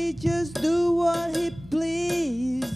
he just do what he please?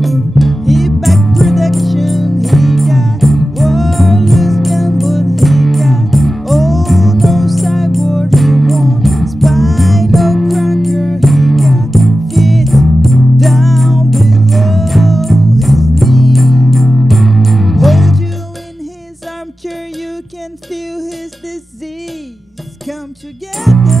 Can feel his disease come together.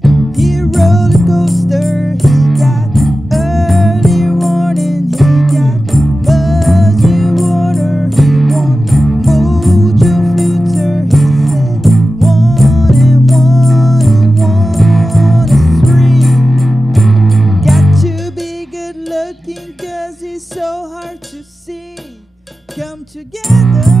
so hard to see come together.